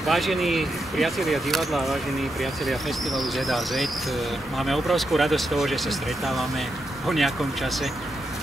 Vážení priatelia divadla, vážení priatelia festivalu ZAZ, e, máme obrovskú radosť toho, že sa stretávame po nejakom čase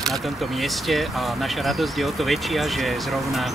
na tomto mieste a naša radosť je o to väčšia, že zrovna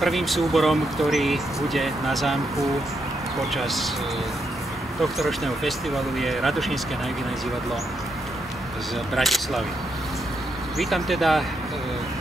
prvým súborom, ktorý bude na zámku počas e, tohto ročného festivalu je Radošinské najvinné divadlo z Bratislavy. Vítam teda e,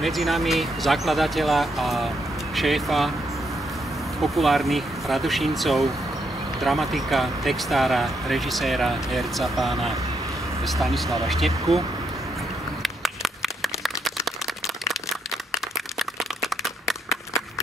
medzi nami zakladateľa a šéfa populárnych radošincov, dramatika, textára, režiséra, herca pána Stanislava Štepku.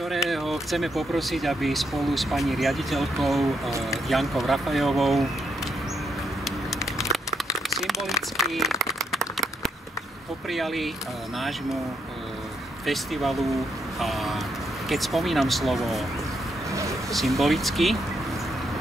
ktorého chceme poprosiť, aby spolu s pani riaditeľkou eh, Jankou Rafajovou symbolicky popriali eh, nášmu eh, festivalu a keď spomínam slovo symbolicky,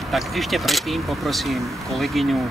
tak ešte predtým poprosím kolegyňu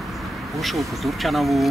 Uršulku Turčanovú,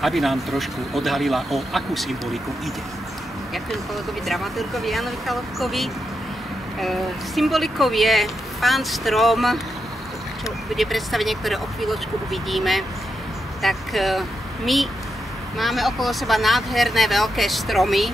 aby nám trošku odhalila, o akú symboliku ide. Ďakujem kolegovi dramaturgovi Janovi Chalovkovi. E, symbolikou je pán Strom, čo bude predstavenie, ktoré o chvíľočku uvidíme. Tak e, my máme okolo seba nádherné veľké stromy,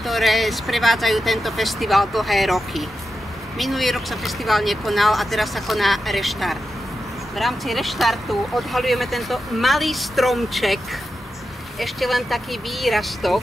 ktoré sprevádzajú tento festival dlhé roky. Minulý rok sa festival nekonal a teraz sa koná reštart. V rámci reštartu odhalujeme tento malý stromček, ešte len taký výrastok.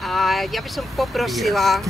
A ja by som poprosila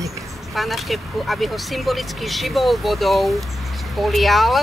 pána Štepku, aby ho symbolicky živou vodou polial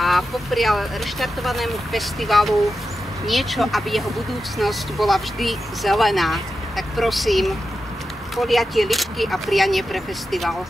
a poprial reštartovanému festivalu niečo, aby jeho budúcnosť bola vždy zelená. Tak prosím, poliatie lišky a prianie pre festival.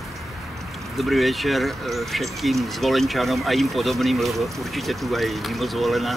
Dobrý večer e, všetkým zvolenčanom a im podobným, lebo určite tu aj mimo zvolená.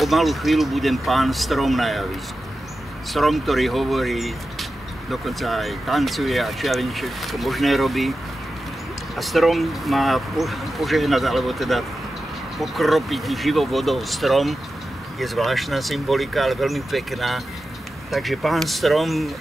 O malú chvíľu budem pán Strom na javisku. Strom, ktorý hovorí, dokonca aj tancuje a čo ja viem, čo možné robí. A strom má požehnať, alebo teda pokropiť živou strom. Je zvláštna symbolika, ale veľmi pekná. Takže pán Strom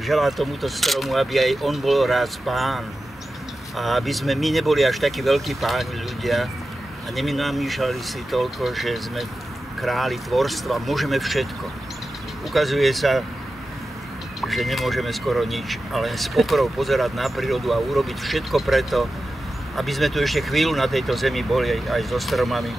želá tomuto stromu, aby aj on bol rád pán a aby sme my neboli až takí veľkí páni ľudia a nemýšľali si toľko, že sme králi tvorstva, môžeme všetko. Ukazuje sa, že nemôžeme skoro nič, ale len s pokorou pozerať na prírodu a urobiť všetko preto, aby sme tu ešte chvíľu na tejto zemi boli aj so stromami,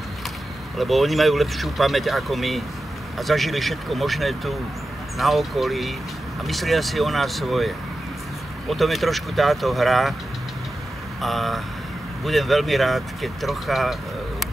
lebo oni majú lepšiu pamäť ako my a zažili všetko možné tu na okolí a myslia si o nás svoje. Potom je trošku táto hra, a budem veľmi rád, keď trocha e,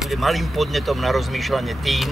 bude malým podnetom na rozmýšľanie tým,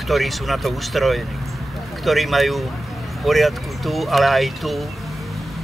ktorí sú na to ustrojení, ktorí majú v poriadku tu, ale aj tu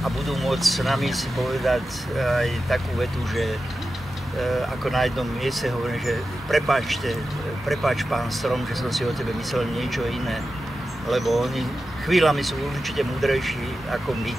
a budú môcť s nami si povedať aj takú vetu, že e, ako na jednom mieste hovorím, že prepáčte, prepáč pán Strom, že som si o tebe myslel niečo iné, lebo oni chvíľami sú určite múdrejší ako my.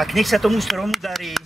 Tak nech sa tomu stromu darí.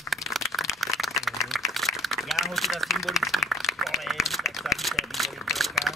Ja ho teda symbolicky polem, tak sa vyboli trocha.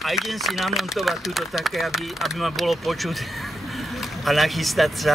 A idem si namontovať túto také, aby, aby ma bolo počuť a nachystať sa.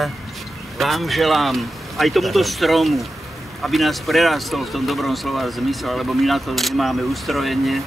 Vám želám aj tomuto stromu, aby nás prerastol v tom dobrom slova zmysle, lebo my na to nemáme ustrojenie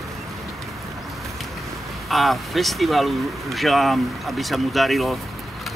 a festivalu želám, aby sa mu darilo,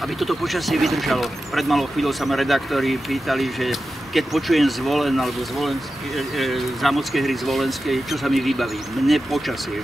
aby toto počasie vydržalo. Pred malou chvíľou sa ma redaktori pýtali, že keď počujem zvolen alebo zvolenské, e, e, hry zvolenskej, čo sa mi vybaví? Mne počasie.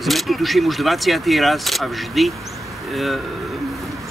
Sme tu tuším už 20. raz a vždy e,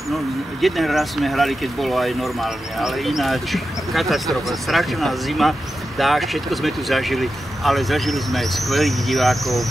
no, jeden raz sme hrali, keď bolo aj normálne, ale ináč katastrofa, strašná zima, dáš, všetko sme tu zažili, ale zažili sme skvelých divákov,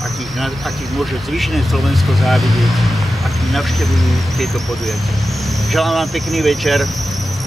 akých, akých môže zvyšné Slovensko závidieť, akých navštevujú tieto podujatia. Želám vám pekný večer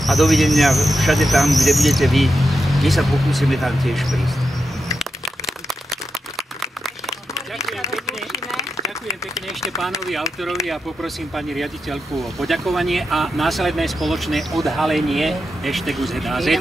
a dovidenia všade tam, kde budete vy. My sa pokúsime tam tiež prísť. Ďakujem pekne ešte pánovi autorovi a poprosím pani riaditeľku o poďakovanie a následné spoločné odhalenie hashtagu ZAZ.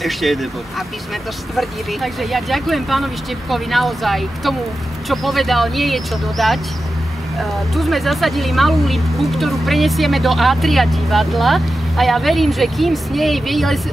Ešte jeden podpis. Aby sme to stvrdili. Takže ja ďakujem pánovi Štepkovi naozaj k tomu, čo povedal, nie je čo dodať. E, tu sme zasadili malú lipku, ktorú prenesieme do atria divadla a ja verím, že kým z nej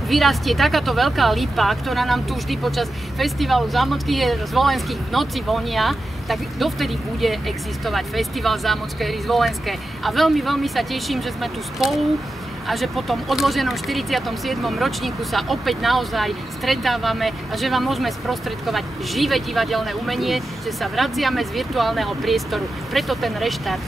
vyrastie takáto veľká lipa, ktorá nám tu vždy počas festivalu zámockých zvolenských v noci vonia, tak dovtedy bude existovať festival zámocké hry zvolenské. A veľmi, veľmi sa teším, že sme tu spolu a že po tom odloženom 47. ročníku sa opäť naozaj stretávame a že vám môžeme sprostredkovať živé divadelné umenie, že sa vraciame z virtuálneho priestoru. Preto ten reštart.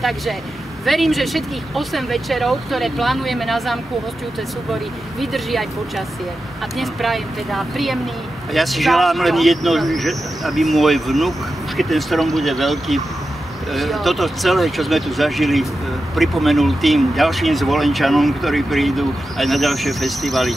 Takže verím, že všetkých 8 večerov, ktoré plánujeme na zámku hostujúce súbory, vydrží aj počasie. A dnes prajem teda príjemný Ja si želám len jedno, že aby môj vnuk, už keď ten strom bude veľký, E, toto celé, čo sme tu zažili, e, pripomenul tým ďalším zvolenčanom, ktorí prídu aj na ďalšie festivaly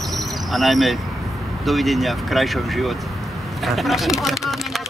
a najmä dovidenia v krajšom živote. Prosím, odvoláme na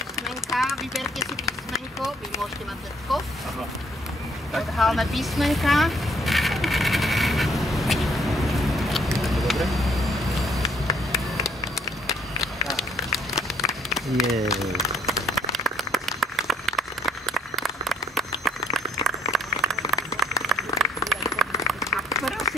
písmenka, vyberte si písmenko, vy môžete mať zrtko. Odhálme písmenka. Dobre? Yeah.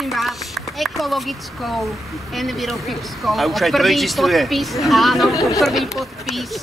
prosím vás, ekologickou, envirofickou. A už aj to existuje. Podpis, áno, prvý podpis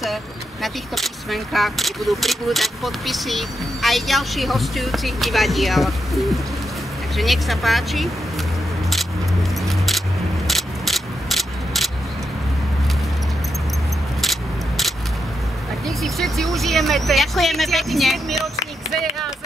na týchto písmenkách, kde budú pribúdať podpisy aj ďalších hostujúcich divadiel. Takže nech sa páči. Tak nech si všetci užijeme ten Ďakujeme pekne. ročník ZHZ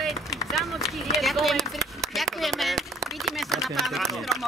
Zámockých Ďakujeme, ďakujeme. Vidíme sa na pánovi stromovi.